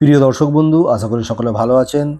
প্রিয় দর্শক বন্ধু, আশা করি সকলে ভালো আছেন।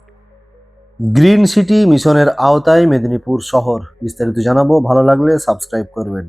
গ্রিন সিটি মিশনের আওতায় মেদিনীপুর শহর বিস্তারিত জানাব। ভালো লাগলে সাবস্ক্রাইব করবেন।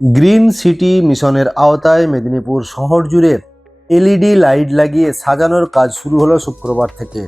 গ্রিন সিটি মিশনের আওতায় মেদিনীপুর শহর জুড়ে এলইডি লাইট লাগিয়ে সাজানোর কাজ শুরু হলো শুক্রবার থেকে।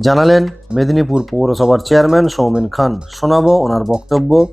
জানালেন মেদিনীপুর পৌরসভার চেয়ারম্যান সৌমেন খান। শোনাবো ওনার বক্তব্য।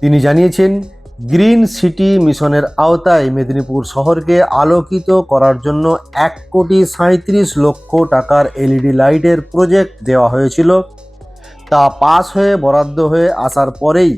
তিনি জানিয়েছেন গ্রিন সিটি মিশনের আওতায় মেদিনীপুর শহরকে আলোকিত করার জন্য এক কোটি সাঁত্রিশ লক্ষ টাকার এলইডি লাইটের প্রজেক্ট দেওয়া হয়েছিল। তা পাস হয়ে বরাদ্দ হয়ে আসার পরেই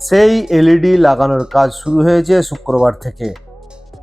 সেই এলইডি লাগানোর কাজ শুরু হয়েছে শুক্রবার থেকে।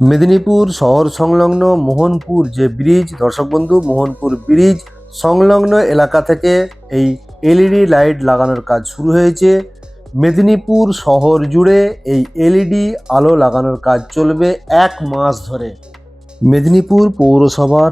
মেদিনীপুর শহর সংলগ্ন মোহনপুর যে ব্রিজ, দর্শক বন্ধু, মোহনপুর ব্রিজ সংলগ্ন এলাকা থেকে এই এলইডি লাইট লাগানোর কাজ শুরু হয়েছে। মেদিনীপুর শহর জুড়ে এই এলইডি আলো লাগানোর কাজ চলবে এক মাস ধরে। মেদিনীপুর পৌরসভার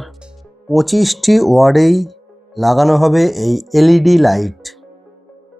পঁচিশটি ওয়ার্ডেই লাগানো হবে এই এলইডি লাইট।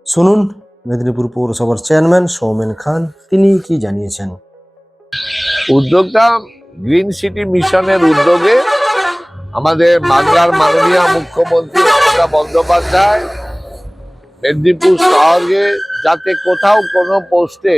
শুনুন মেদিনীপুর পৌরসভার চেয়ারম্যান সৌমেন খান, তিনি কি জানিয়েছেন? উদ্যোগটা গ্রিন সিটি মিশনের উদ্যোগে আমাদের বাংলার মাননীয় মুখ্যমন্ত্রী মমতা বন্দ্যোপাধ্যায় মেদিনীপুর শহরে যাতে কোথাও কোনো পোস্টে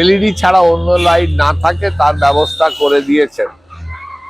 এলইডি ছাড়া অন্য লাইট না থাকে, তার ব্যবস্থা করে দিয়েছেন।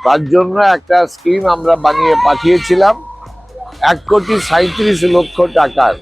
তার জন্য একটা স্কিম আমরা বানিয়ে পাঠিয়েছিলাম। এক কোটি সাঁত্রিশ লক্ষ টাকার।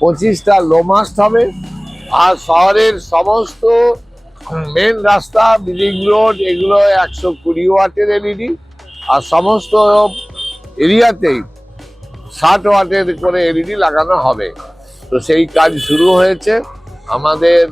পঁচিশটা লোমাস্ট হবে। আর শহরের সমস্ত মেন রাস্তা বিলিং রোড, এগুলো একশো কুড়ি ওয়াটের এলইডি। আর সমস্ত এরিয়াতেই ষাট ওয়াটের করে এলইডি লাগানো হবে। তো সেই কাজ শুরু হয়েছে। আমাদের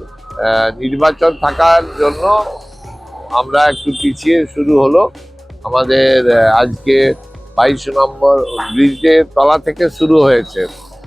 নির্বাচন থাকার জন্য আমরা একটু পিছিয়ে শুরু হলো। আমাদের আজকে বাইশ নম্বর ব্রিজের তলা থেকে শুরু হয়েছে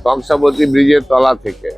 কংসাবতী ব্রিজের তলা থেকে।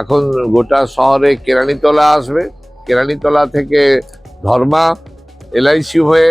এখন গোটা শহরে কেরানিতলা আসবে। কেরানীতলা থেকে ধর্মা, এলআইসি হয়ে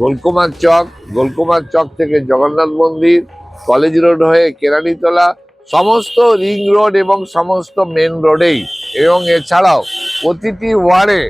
গোলকুমার চক গোলকুমার চক থেকে জগন্নাথ মন্দির, কলেজ রোড হয়ে কেরানীতলা সমস্ত রিং রোড এবং সমস্ত মেন রোডেই। এবং এছাড়াও প্রতিটি ওয়ার্ডে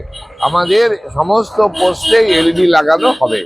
আমাদের সমস্ত পোস্টে এলইডি লাগানো হবে।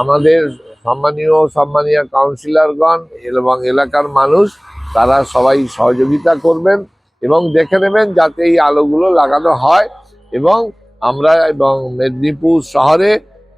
আমাদের সম্মানীয় সম্মানীয় কাউন্সিলরগণ এবং এলাকার মানুষ, তারা সবাই সহযোগিতা করবেন এবং দেখে নেবেন যাতে এই আলোগুলো লাগানো হয় এবং আমরা এবং মেদিনীপুর শহরে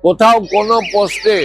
কোথাও কোনো পোস্টে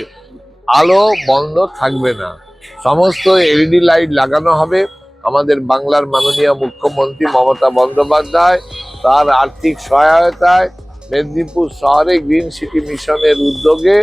আলো বন্ধ থাকবে না। সমস্ত এলইডি লাইট লাগানো হবে। আমাদের বাংলার মাননীয় মুখ্যমন্ত্রী মমতা বন্দ্যোপাধ্যায়, তার আর্থিক সহায়তায় মেদিনীপুর শহরে গ্রিন সিটি মিশনের উদ্যোগে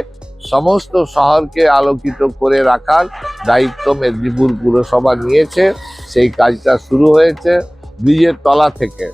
সমস্ত শহরকে আলোকিত করে রাখার দায়িত্ব মেদিনীপুর পুরসভা নিয়েছে। সেই কাজটা শুরু হয়েছে ব্রিজের তলা থেকে।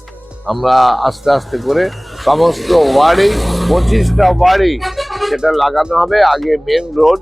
আমরা আস্তে আস্তে করে সমস্ত ওয়ার্ডেই, পঁচিশটা ওয়ার্ডেই সেটা লাগানো হবে। আগে মেন রোড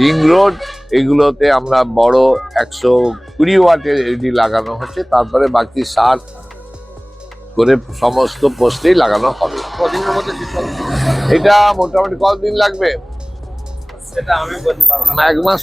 রিং রোড এগুলোতে আমরা বড় একশো কুড়ি ওয়াটের এলইডি লাগানো হচ্ছে তারপরে বাকি ষাট করে সমস্ত পোস্টেই লাগানো হবে? এটা মোটামুটি কতদিন লাগবে? এক মাস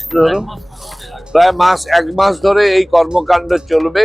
প্রায় মাস এক মাস ধরে এই কর্মকাণ্ড চলবে।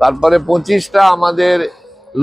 তারপরে পঁচিশটা আমাদের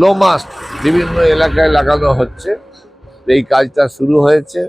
লো মাস্ট বিভিন্ন এলাকায় লাগানো হচ্ছে। এই কাজটা শুরু হয়েছে।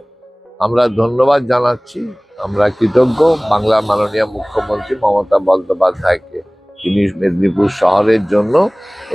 আমরা ধন্যবাদ জানাচ্ছি। আমরা কৃতজ্ঞ। বাংলা মাননীয় মুখ্যমন্ত্রী মমতা বন্দ্যোপাধ্যায়কে। তিনি মেদিনীপুর শহরের জন্য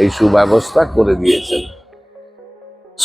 এই সুব্যবস্থা করে দিয়েছেন।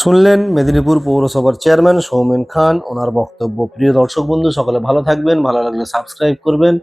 শুনলেন মেদিনীপুর পৌরসভার চেয়ারম্যান সৌমেন খান। ওনার বক্তব্য প্রিয় দর্শক বন্ধু, সকলে ভালো থাকবেন। ভালো লাগলে সাবস্ক্রাইব করবেন।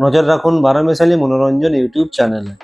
নজর রাখুন বারামেশালী মনোরঞ্জন ইউটিউব চ্যানেলে।